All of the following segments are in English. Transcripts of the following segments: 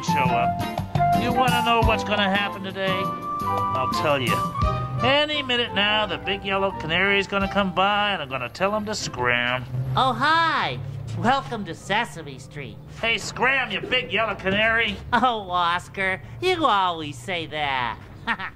you'd show up. You want to know what's going to happen today? I'll tell you. Any minute now, the big yellow canary is going to come by, and I'm going to tell him to scram. Oh, hi. Welcome to Sesame Street. Hey, scram, you big yellow canary. Oh, Oscar, you always say that.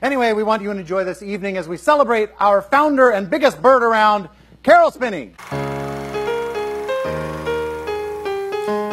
Anyway, we want you to enjoy this evening as we celebrate our founder and biggest bird around, Caroll Spinney.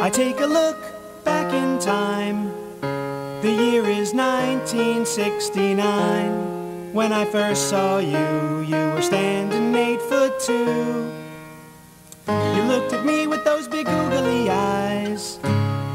I take a look back in time. The year is 1969. When I first saw you, you were standing eight foot two. You looked at me with those big googly eyes.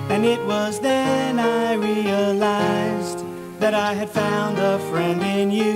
And it was then I realized that I had found a friend in you.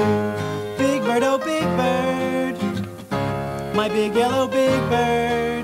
Big bird, oh big bird, my big yellow big bird.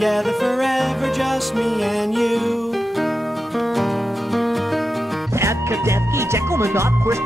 Together forever, just me and you. Abkadabky, Jekyllmanocquist,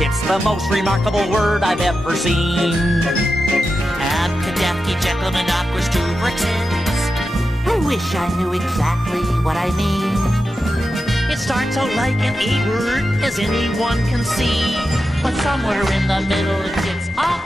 It's the most remarkable word I've ever seen. Abkadabky, Jekyllmanocquist, two Brixes. I wish I knew exactly what I mean. It starts out like an A word, as anyone can see. But somewhere in the middle it gets awful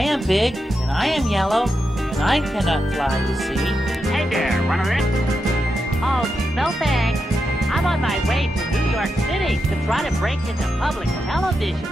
I am big, and I am yellow, and I cannot fly, you see. Hey there, one of this? Oh, no thanks. I'm on my way to New York City to try to break into public television.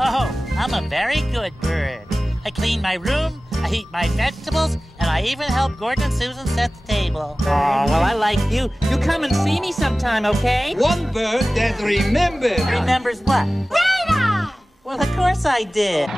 Oh, I'm a very good bird. I clean my room, I eat my vegetables, and I even help Gordon and Susan set the table. Oh, well, I like you. You come and see me sometime, okay? One bird that remembers. Remembers what? Radar! Well, of course I did.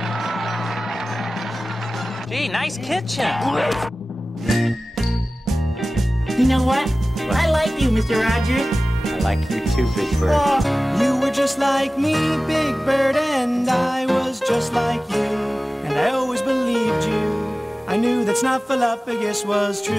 Gee, nice kitchen. You know what? I like you, Mr. Rogers. I like you too, Big Bird. Oh, you were just like me, Big Bird, and I was just like you. And I always believed you. I knew that Snuffleupagus was true.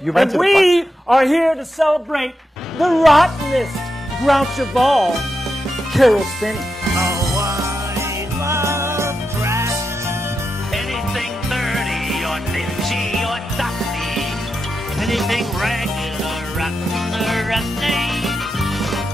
You And rented a we are here to celebrate the rottenest grouch of all, Caroll. Oh, I love trash. Anything dirty or dingy or dusty. Anything or rusty.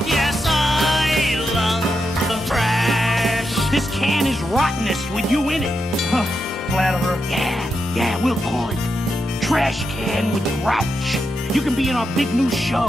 Yes, I love the trash. This can is rottenest with you in it. Huh, Flatterer. Yeah, yeah, we'll call it Trash Can with Grouch. You can be in our big new show,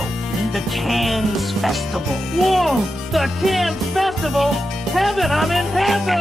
the Cans Festival. Whoa! The Cannes Festival! Heaven, I'm in heaven!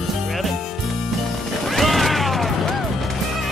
Just grab it.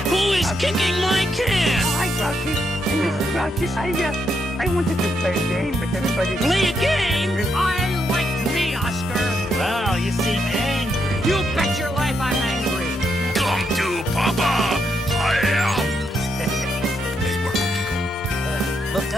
Who is kicking my can? Hi, Grouchy. Hey, Mr. Grouchy. I, uh, I wanted to play a game with everybody. Play a game? I like me, Oscar. Wow, you seem angry. You bet your life I'm angry. Come to Papa.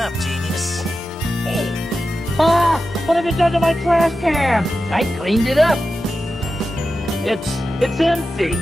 Up, genius. Ah! What have you done to my trash can? I cleaned it up. It's it's empty.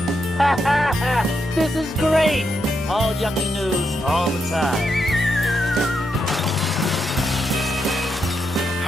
Ha ha ha! This is great. All yucky news all the time.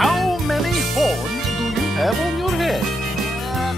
How many horns do you have on your head? Uh,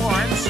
Horns?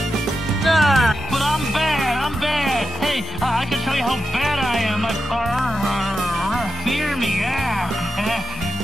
Nah, but I'm bad. I'm bad. Hey, uh, I can tell you how bad I am. Uh, uh,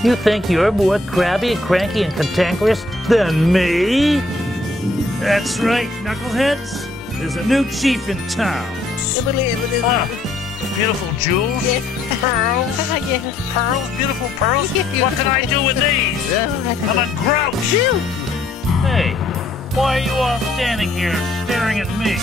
You think you're more crabby and cranky and cantankerous than me? That's right, knuckleheads. There's a new chief in town. Ah, beautiful jewels. Pearls. Pearls, beautiful pearls. What can I do with these? I'm a grouch. Hey, why are you all standing here staring at me?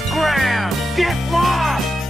Scram! Get lost!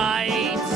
Your.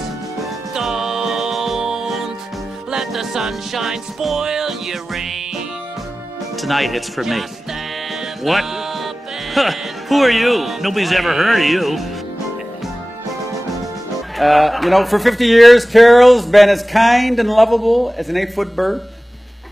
Don't the sunshine spoil your rain. Tonight it's for me. What? Who are you? Nobody's ever heard of you. Uh, you know, for 50 years, Caroll's been as kind and lovable as an eight-foot bird,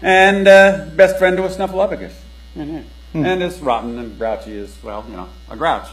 and uh, best friend to a snuffleupagus. Mm-hmm. And as rotten and grouchy as, well, you know, a grouch.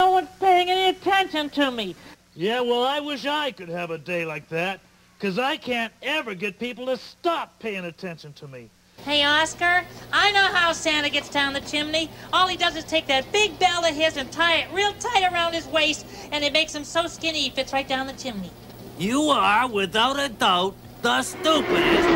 No one's paying any attention to me. Yeah, well, I wish I could have a day like that, because I can't ever get people to stop paying attention to me. Hey, Oscar, I know how Santa gets down the chimney. All he does is take that big bell of his and tie it real tight around his waist, and it makes him so skinny he fits right down the chimney. You are, without a doubt, the stupidest.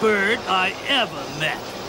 bird I ever met.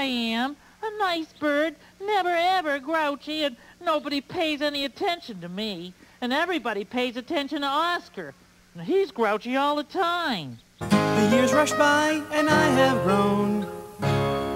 I am, a nice bird, never ever grouchy, and nobody pays any attention to me. And everybody pays attention to Oscar. And He's grouchy all the time. The years rush by and I have grown.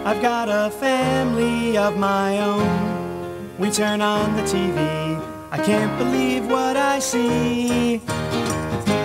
I've got a family of my own. We turn on the TV. I can't believe what I see.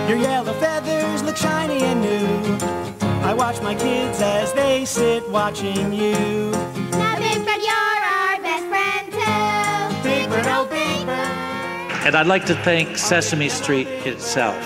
Your yellow feathers look shiny and new. I watch my kids as they sit watching you. Now, Big Bird, you're our best friend too. Big Bird, oh Big Bird. And I'd like to thank Sesame Street itself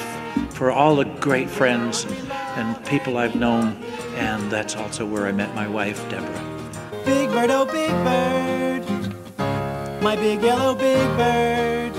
for all the great friends and, and people I've known, and that's also where I met my wife, Deborah. Big Bird, oh Big Bird. My big yellow Big Bird.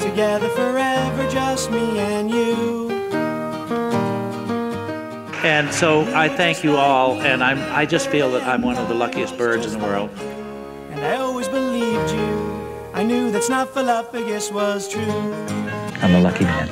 Together forever, just me and you. And so I thank you all, and I'm, I just feel that I'm one of the luckiest birds in the world. And I always believed you. I knew that Snuffleupagus was true. I'm a lucky man.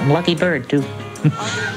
I'm a lucky bird, too.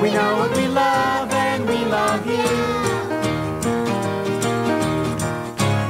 We know what we love and we love you.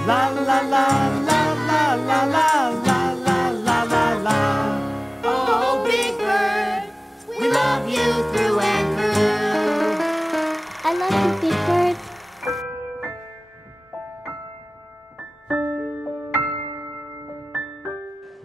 La la la la la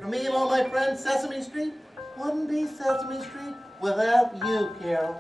For me and all my friends, Sesame Street wouldn't be Sesame Street without you, Caroll.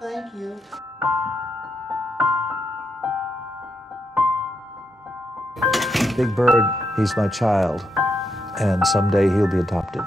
Thank you. Big Bird, he's my child, and someday he'll be adopted.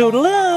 Toodaloo!